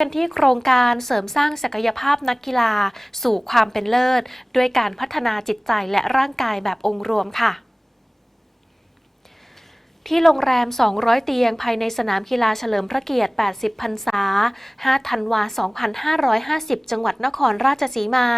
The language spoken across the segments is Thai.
กันที่โครงการเสริมสร้างศักยภาพนักกีฬาสู่ความเป็นเลิศ ด้วยการพัฒนาจิตใจและร่างกายแบบองค์รวมค่ะ ที่โรงแรม 200 เตียง ภายในสนามกีฬาเฉลิมพระเกียรติ 80 พรรษา 5 ธันวา 2550 จังหวัดนครราชสีมา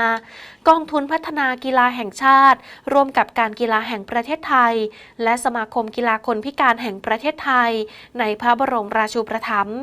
กองทุนพัฒนากีฬาแห่งชาติ ร่วมกับการกีฬาแห่งประเทศไทย และสมาคมกีฬาคนพิการแห่งประเทศไทย ในพระบรมราชูปถัมภ์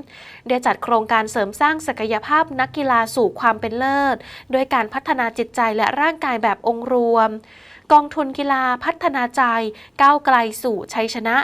ได้จัดโครงการเสริมสร้างศักยภาพนักกีฬาสู่ความเป็นเลิศด้วยการพัฒนาจิตใจและร่างกายแบบองค์รวม กองทุนกีฬาพัฒนาใจก้าวไกลสู่ชัยชนะ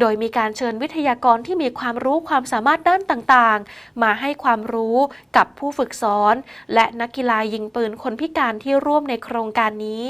โดยมีการเชิญวิทยากรที่มีความรู้ความสามารถด้านต่างๆ มาให้ความรู้กับผู้ฝึกสอน และนักกีฬายิงปืนคนพิการที่ร่วมในโครงการนี้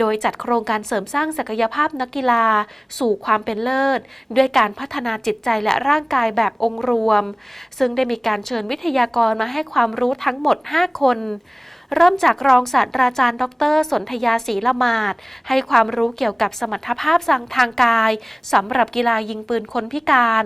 โดยจัดโครงการเสริมสร้างศักยภาพนักกีฬา สู่ความเป็นเลิศ ด้วยการพัฒนาจิตใจและร่างกายแบบองค์รวม ซึ่งได้มีการเชิญวิทยากรมาให้ความรู้ทั้งหมด 5 คนเริ่มจากรองศาสตราจารย์ ดร สนธยาศรีละมาดให้ความรู้เกี่ยวกับสมรรถภาพทางกายสำหรับกีฬายิงปืนคนพิการ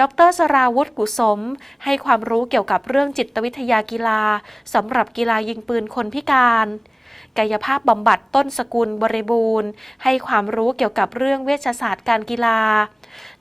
ดรสราวุฒิกุสม ให้ความรู้เกี่ยวกับเรื่องจิตวิทยากีฬาสำหรับกีฬายิงปืนคนพิการ กายภาพบำบัดต้นสกุลบริบูรณ์ ให้ความรู้เกี่ยวกับเรื่องเวชศาสตร์การกีฬา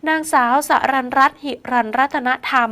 นางสาวสรันรัตน์หิรันรัตนธรรม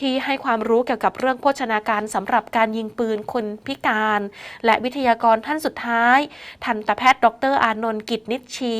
ที่ให้ความรู้เกี่ยวกับเรื่องโภชนาการสำหรับการยิงปืนคนพิการ และวิทยากรท่านสุดท้าย ทันตแพทย์ ดรอานนท์กิจนิชชี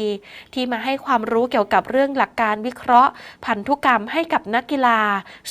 ที่มาให้ความรู้เกี่ยวกับเรื่องหลักการวิเคราะห์ พันธุกรรมให้กับนักกีฬา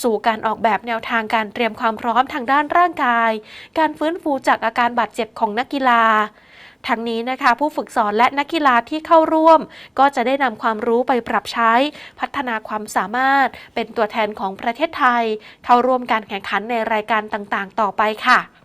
สู่การออกแบบแนวทางการเตรียมความพร้อมทางด้านร่างกาย การฟื้นฟูจากอาการบาดเจ็บของนักกีฬาาทั้งนี้นะคะผู้ฝึกสอนและนักกีฬาที่เข้าร่วม ก็จะได้นำความรู้ไปปรับใช้ พัฒนาความสามารถ เป็นตัวแทนของประเทศไทย เข้าร่วมการแข่งขันในรายการต่างๆ ต่อไปค่ะ